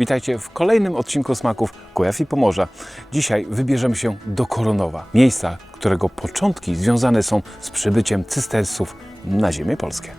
Witajcie w kolejnym odcinku Smaków Kujaw i Pomorza. Dzisiaj wybierzemy się do Koronowa, miejsca, którego początki związane są z przybyciem cystersów na ziemię polskie.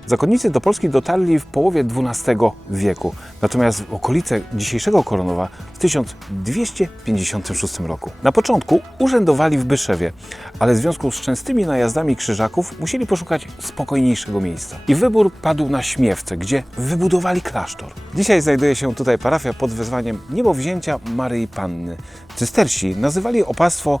Zakonnicy do Polski dotarli w połowie XII wieku, natomiast w okolice dzisiejszego Koronowa w 1256 roku. Na początku urzędowali w Byszewie, ale w związku z częstymi najazdami krzyżaków musieli poszukać spokojniejszego miejsca. I wybór padł na Śmiewce, gdzie wybudowali klasztor. Dzisiaj znajduje się tutaj parafia pod wezwaniem Niebowzięcia Maryi Panny. Cystersi nazywali opactwo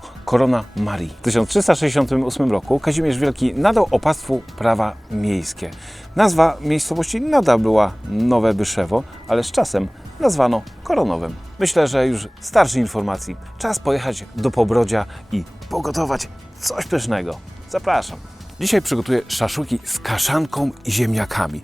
Korona Marii. W 1368 roku Kazimierz Wielki nadał opactwu prawa miejskie. Nazwa miejscowości nadal była Nowe Byszewo, ale z czasem nazwano Koronowem. Myślę, że już starszy informacji. Czas pojechać do Pobrodzia i pogotować coś pysznego. Zapraszam. Dzisiaj przygotuję szaszuki z kaszanką i ziemniakami.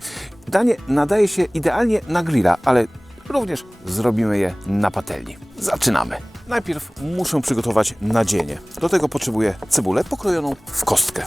Danie nadaje się idealnie na grilla, ale również zrobimy je na patelni. Zaczynamy. Najpierw muszę przygotować nadzienie. Do tego potrzebuję cebulę pokrojoną w kostkę.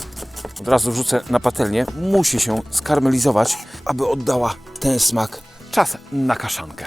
Od razu wrzucę na patelnię. Musi się skarmelizować, aby oddała ten smak. Czas na kaszankę.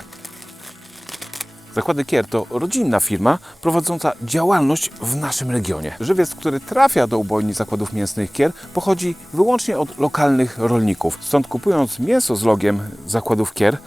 Zakłady Kier to rodzinna firma prowadząca działalność w naszym regionie. Żywiec, który trafia do ubojni zakładów mięsnych Kier, pochodzi wyłącznie od lokalnych rolników. Stąd kupując mięso z logiem zakładów Kier,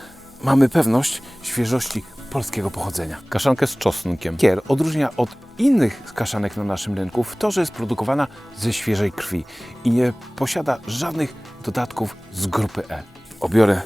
mamy pewność świeżości polskiego pochodzenia. Kaszankę z czosnkiem. Kier odróżnia od innych kaszanek na naszym rynku w to, że jest produkowana ze świeżej krwi i nie posiada żadnych dodatków z grupy E. Obiorę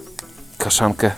kaszankę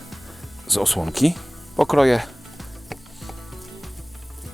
z osłonki, pokroję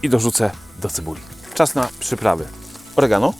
i dorzucę do cebuli. Czas na przyprawy. Oregano.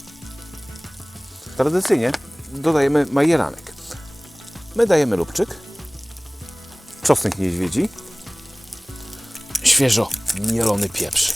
Tradycyjnie dodajemy majeranek. My dajemy lubczyk, czosnek niedźwiedzi, świeżo mielony pieprz,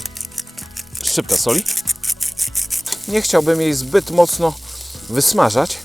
szczypta soli. Nie chciałbym jej zbyt mocno wysmażać,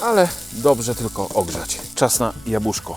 ale dobrze tylko ogrzać. Czas na jabłuszko.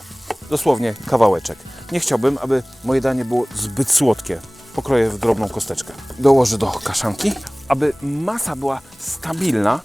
Dosłownie kawałeczek. Nie chciałbym, aby moje danie było zbyt słodkie. Pokroję w drobną kosteczkę. Dołożę do kaszanki. Aby masa była stabilna,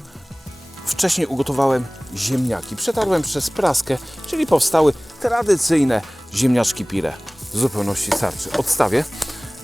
wcześniej ugotowałem ziemniaki. Przetarłem przez praskę, czyli powstały tradycyjne ziemniaczki pire. W zupełności starczy. Odstawię.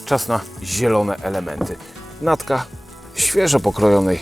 Czas na zielone elementy. Natka świeżo pokrojonej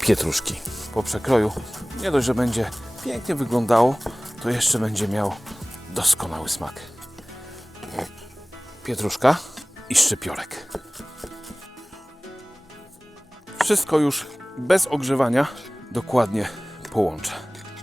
pietruszki. Po przekroju nie dość, że będzie pięknie wyglądało, to jeszcze będzie miał doskonały smak. Pietruszka i szczypiorek. Wszystko już bez ogrzewania dokładnie połączę.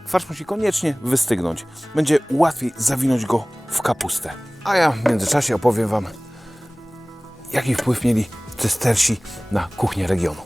Farsz musi koniecznie wystygnąć. Będzie łatwiej zawinąć go w kapustę. A ja w międzyczasie opowiem Wam, jaki wpływ mieli cystersi na kuchnię regionu.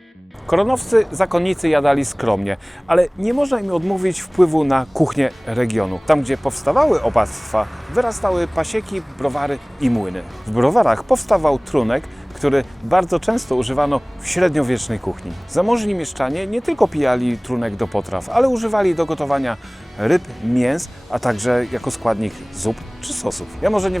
Koronowcy zakonnicy jadali skromnie, ale nie można im odmówić wpływu na kuchnię regionu. Tam, gdzie powstawały opactwa, wyrastały pasieki, browary i młyny. W browarach powstawał trunek, który bardzo często używano w średniowiecznej kuchni. Zamożni mieszczanie nie tylko pijali trunek do potraw, ale używali do gotowania ryb, mięs, a także jako składnik zup czy sosów. Ja może nie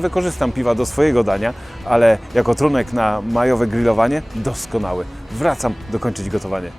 wykorzystam piwa do swojego dania, ale jako trunek na majowe grillowanie doskonały. Wracam dokończyć gotowanie.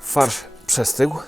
Farsz przestygł.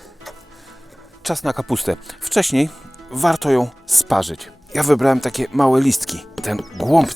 Czas na kapustę. Wcześniej warto ją sparzyć. Ja wybrałem takie małe listki. Ten głąb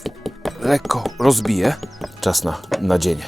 lekko rozbiję. Czas na nadzienie.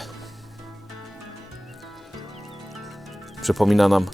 Przypomina nam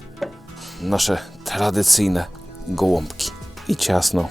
nasze tradycyjne gołąbki. I ciasno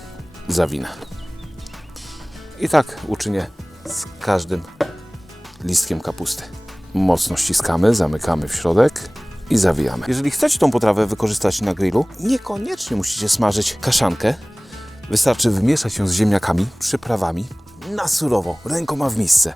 zawinę. I tak uczynię z każdym listkiem kapusty. Mocno ściskamy, zamykamy w środek i zawijamy. Jeżeli chcecie tą potrawę wykorzystać na grillu, niekoniecznie musicie smażyć kaszankę. Wystarczy wymieszać ją z ziemniakami, przyprawami na surowo, rękoma w misce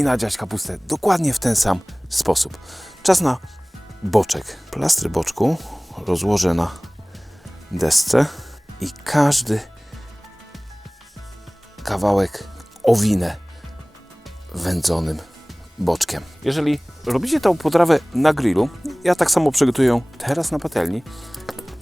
i nadziać kapustę dokładnie w ten sam sposób. Czas na boczek. Plastry boczku rozłożę na desce i każdy kawałek owinę wędzonym boczkiem. Jeżeli robicie tą potrawę na grillu, ja tak samo przygotuję teraz na patelni,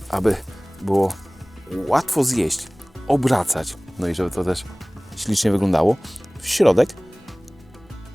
aby było łatwo zjeść, obracać, no i żeby to też ślicznie wyglądało. W środek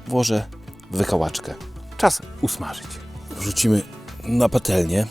włożę wykałaczkę. Czas usmażyć. Wrzucimy na patelnię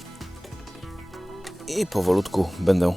i powolutku będę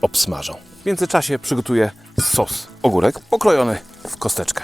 obsmażał. W międzyczasie przygotuję sos. Ogórek pokrojony w kosteczkę.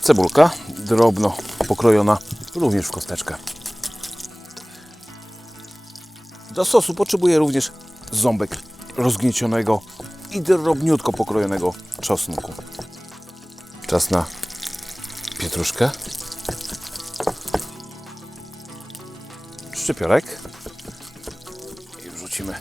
Cebulka drobno pokrojona również w kosteczkę. Do sosu potrzebuję również ząbek rozgniecionego i drobniutko pokrojonego czosnku. Czas na pietruszkę. Szczypiorek. I wrzucimy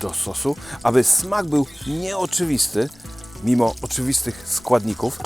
do sosu, aby smak był nieoczywisty, mimo oczywistych składników.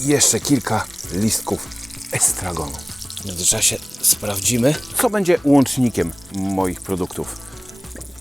Jeszcze kilka listków estragonu. W międzyczasie sprawdzimy, co będzie łącznikiem moich produktów.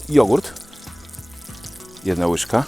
Jogurt, jedna łyżka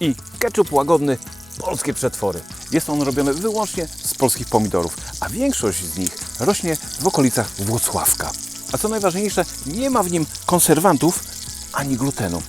i ketchup łagodny polskie przetwory. Jest on robiony wyłącznie z polskich pomidorów, a większość z nich rośnie w okolicach Włocławka. A co najważniejsze, nie ma w nim konserwantów ani glutenu,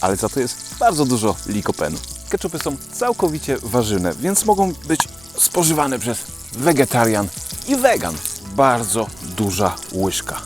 ale za to jest bardzo dużo likopenu. Ketchupy są całkowicie warzywne, więc mogą być spożywane przez wegetarian i wegan. Bardzo duża łyżka.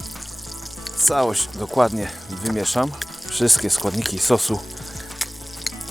Całość dokładnie wymieszam. Wszystkie składniki sosu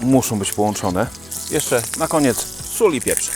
muszą być połączone. Jeszcze na koniec sól i pieprz.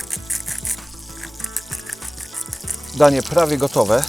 Danie prawie gotowe.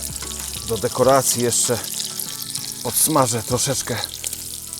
Do dekoracji jeszcze podsmażę troszeczkę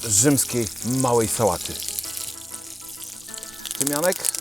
rzymskiej małej sałaty. Tymianek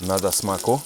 nada smaku.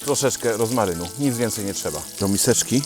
Troszeczkę rozmarynu, nic więcej nie trzeba. Do miseczki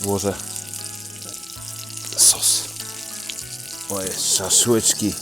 włożę sos. Moje szaszłyczki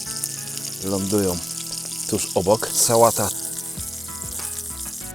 lądują tuż obok. Sałata.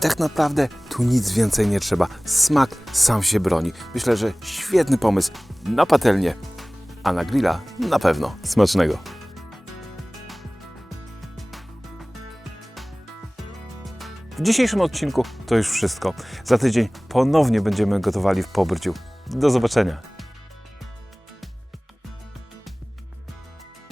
Tak naprawdę tu nic więcej nie trzeba. Smak sam się broni. Myślę, że świetny pomysł na patelnię, a na grilla na pewno smacznego. W dzisiejszym odcinku to już wszystko. Za tydzień ponownie będziemy gotowali w Pobrdziu. Do zobaczenia.